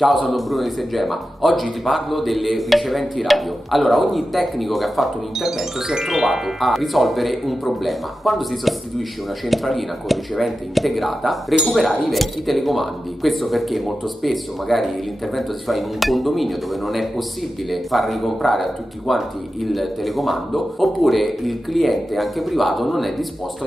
Ciao, sono Bruno di Segema. Oggi ti parlo delle riceventi radio. Allora, ogni tecnico che ha fatto un intervento si è trovato a risolvere un problema. Quando si sostituisce una centralina con ricevente integrata, recuperare i vecchi telecomandi. Questo perché molto spesso magari l'intervento si fa in un condominio dove non è possibile far ricomprare a tutti quanti il telecomando, oppure il cliente anche privato non è disposto a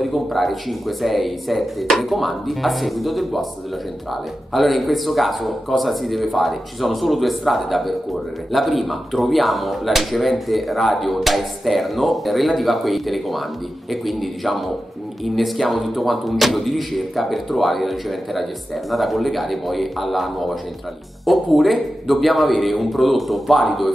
ricomprare 5, 6, 7 telecomandi a seguito del guasto della centrale. Allora, in questo caso cosa si deve deve fare? Ci sono solo due strade da percorrere. La prima, troviamo la ricevente radio da esterno relativa a quei telecomandi e quindi diciamo inneschiamo tutto quanto un giro di ricerca per trovare la ricevente radio esterna da collegare poi alla nuova centralina. Oppure dobbiamo avere un prodotto valido e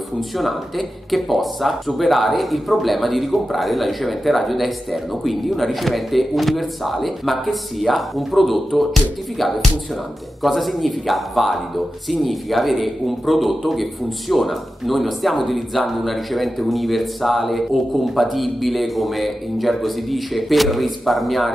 funzionante che possa superare il problema di ricomprare la ricevente radio da esterno, quindi una ricevente universale ma che sia un prodotto certificato e funzionante. Cosa significa valido? Significa avere un prodotto che funziona. Noi non stiamo utilizzando una ricevente universale o compatibile, come in gergo si dice, per risparmiare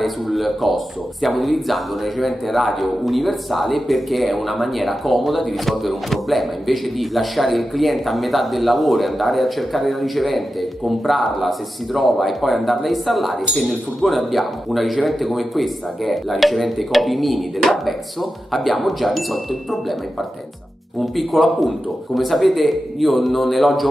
sul costo. Stiamo utilizzando una ricevente radio universale perché è una maniera comoda di risolvere un problema. Invece di lasciare il cliente a metà del lavoro e andare a cercare la ricevente, comprarla se si trova e poi andarla a installare, se nel furgone abbiamo una ricevente come questa, che è la ricevente Copy Mini della Bexo, abbiamo già risolto il problema in partenza. Un piccolo appunto, come sapete io non elogio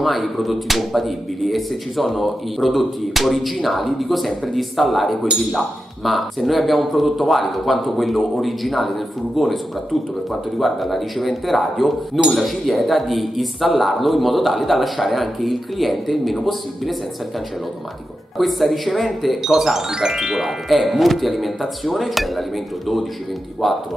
mai i prodotti compatibili e se ci sono i prodotti originali dico sempre di installare quelli là ma se noi abbiamo un prodotto valido quanto quello originale nel furgone, soprattutto per quanto riguarda la ricevente radio, nulla ci vieta di installarlo in modo tale da lasciare anche il cliente il meno possibile senza il cancello automatico. Questa ricevente cosa ha di particolare? È multialimentazione, cioè l'alimento 12-24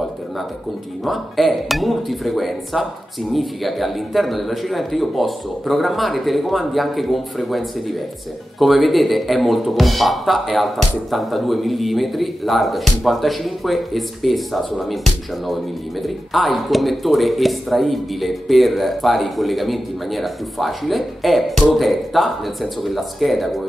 alternata e continua, è multifrequenza, significa che all'interno della ricevente io posso programmare telecomandi anche con frequenze diverse. Come vedete è molto compatta, è alta 72 mm mm, larga 55 e spessa solamente 19 mm. Ha il connettore estraibile per fare i collegamenti in maniera più facile, è protetta, nel senso che la scheda come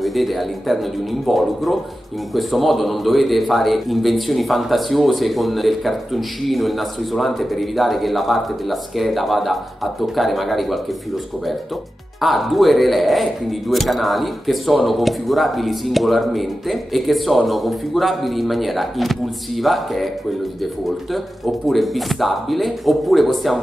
vedete è all'interno di un involucro, in questo modo non dovete fare invenzioni fantasiose con del cartoncino, il nastro isolante per evitare che la parte della scheda vada a toccare magari qualche filo scoperto ha due relè, quindi due canali che sono configurabili singolarmente e che sono configurabili in maniera impulsiva, che è quello di default, oppure bistabile, oppure possiamo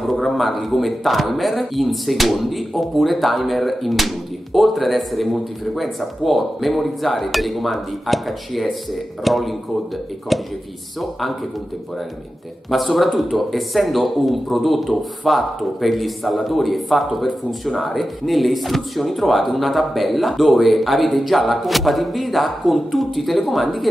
programmarli come timer in secondi oppure timer in minuti. Oltre ad essere multifrequenza può memorizzare telecomandi HCS, rolling code e codice fisso anche contemporaneamente. Ma soprattutto essendo un prodotto fatto per gli installatori e fatto per funzionare, nelle istruzioni trovate una tabella dove avete già la compatibilità con tutti i telecomandi che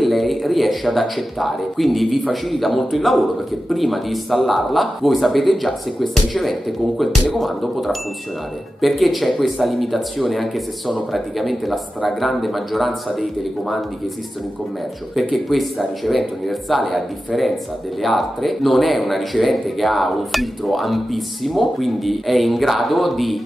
lei riesce ad accettare. Quindi vi facilita molto il lavoro perché prima di installarla voi sapete già se questa ricevente con quel telecomando potrà funzionare. Perché c'è questa limitazione anche se sono praticamente la stragrande maggioranza dei telecomandi che esistono in commercio? Perché questa ricevente universale a differenza delle altre non è una ricevente che ha un filtro ampissimo, quindi è in grado di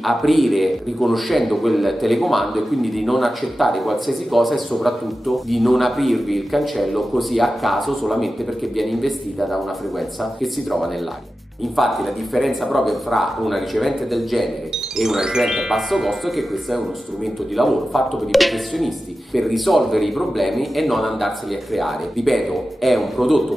aprire, riconoscere riconoscendo quel telecomando e quindi di non accettare qualsiasi cosa e soprattutto di non aprirvi il cancello così a caso solamente perché viene investita da una frequenza che si trova nell'aria. Infatti la differenza proprio fra una ricevente del genere e una ricevente a basso costo è che questo è uno strumento di lavoro fatto per i professionisti per risolvere i problemi e non andarseli a creare. Ripeto, è un prodotto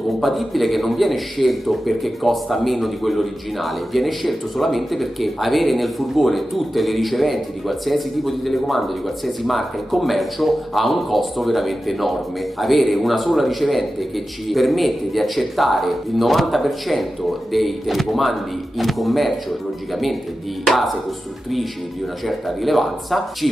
compatibile che non viene scelto perché costa meno di quello originale, viene scelto solamente perché avere nel furgone tutte le riceventi di qualsiasi tipo di telecomando, di qualsiasi marca in commercio ha un costo veramente enorme. Avere una sola ricevente che ci permette di accettare il 90% dei telecomandi in commercio, logicamente di case costruttrici di una certa rilevanza, ci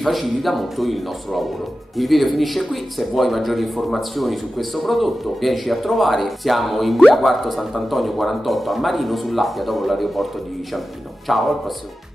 facilita molto il nostro lavoro. Il video finisce qui, se vuoi maggiori informazioni su questo prodotto vienici a trovare, siamo in via Quarto Sant'Antonio 48 a Marino sull'Appia dopo l'aeroporto di Ciampino. Ciao, al prossimo